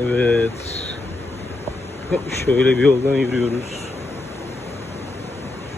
Evet. Şöyle bir yoldan yürüyoruz.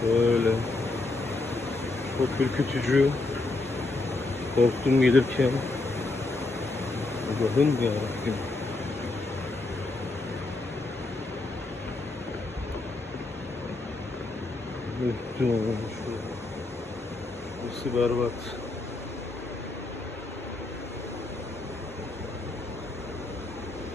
Şöyle. Çok ürkütücü. Korktum gelirken. Allah'ım yarabbim. Ama şu. Burası berbat.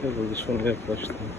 Herhalde sona yaklaştım.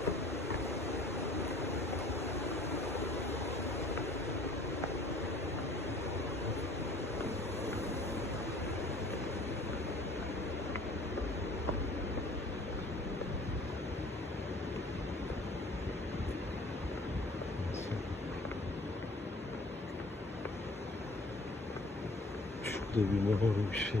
Şurada bir mor bir şey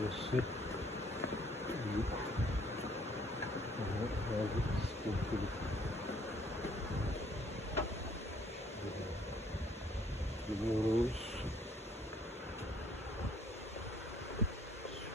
var. Şurası büyük. Ama bazı sıkıntılı. Gidiyoruz.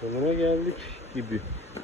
Sonuna geldik gibi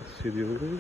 hissediyoruz.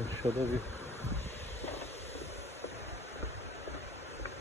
Aşağıda bir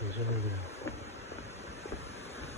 güzel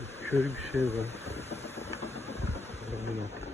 bir köy bir şey var. Bir dakika.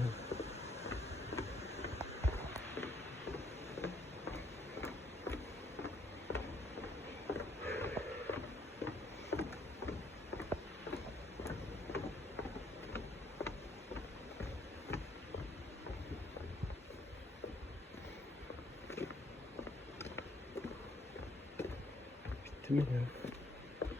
Bitti mi ya?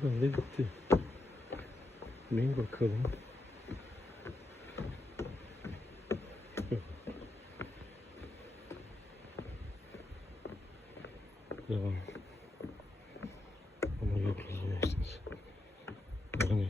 Herhalde bitti. Bir bakalım. Devam. Ama izleyebilirsiniz. Yani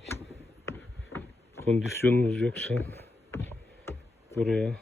kondisyonunuz yoksa buraya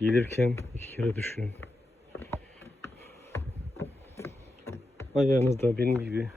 gelirken iki kere düşünün. Ayağınız da benim gibi.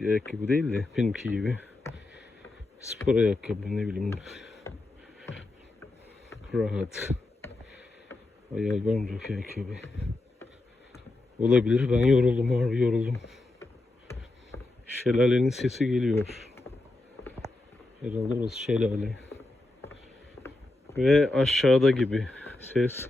Bir ayakkabı değil de benimki gibi. Spor ayakkabı ne bileyim. Rahat. Ayağı görmeyecek ayakkabı? Olabilir ben yoruldum harbi yoruldum. Şelalenin sesi geliyor. Herhalde orası şelale. Ve aşağıda gibi ses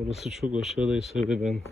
Orası çok aşağıdaysa ve ben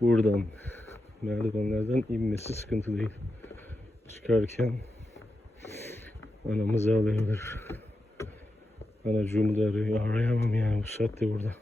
buradan merdivenlerden inmesi sıkıntı değil. Çıkarken anamız ağlayabilir. Anacığımı da. Arayamam yani bu saatte burada.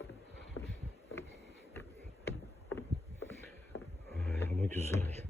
Ay ama güzel.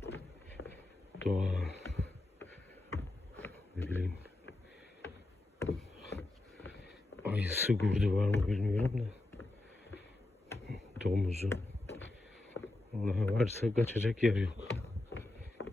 Doğa. Ne bileyim. Ayısı kurdu var mı bilmiyorum da domuzu. Allah varsa kaçacak yer yok.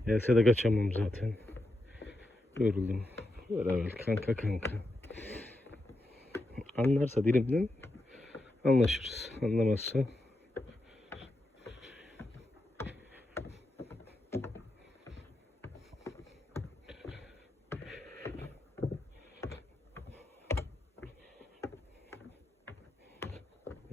Gelse de kaçamam zaten. Yoruldum. Beraber kanka kanka. Anlarsa dilimden anlaşırız. Anlamazsa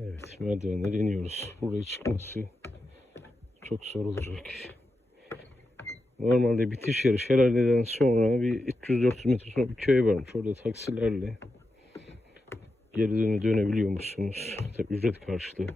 Evet merdivenleri iniyoruz. Buraya çıkması çok zor olacak. Normalde bitiş yeri şelaleden sonra bir 300-400 metre sonra bir köy varmış. Orada taksilerle geri döne dönebiliyor musunuz? Tabii ücret karşılığı.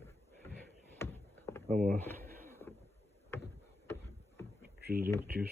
Ama 300-400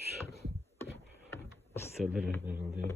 isterler herhalde.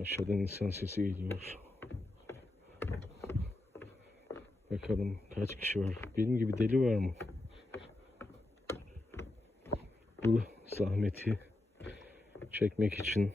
Aşağıdan insan sesi geliyor. Bakalım kaç kişi var. Benim gibi deli var mı? Bu zahmeti çekmek için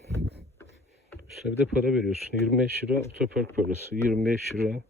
üstüne bir de para veriyorsun. 25 lira otopark parası, 25 lira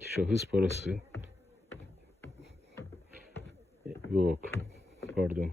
şahıs parası. Yok. Pardon.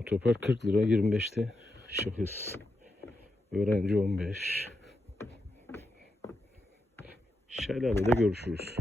Otopark 40 lira, 25'te şahıs. Öğrenci 15. Şelalede görüşürüz.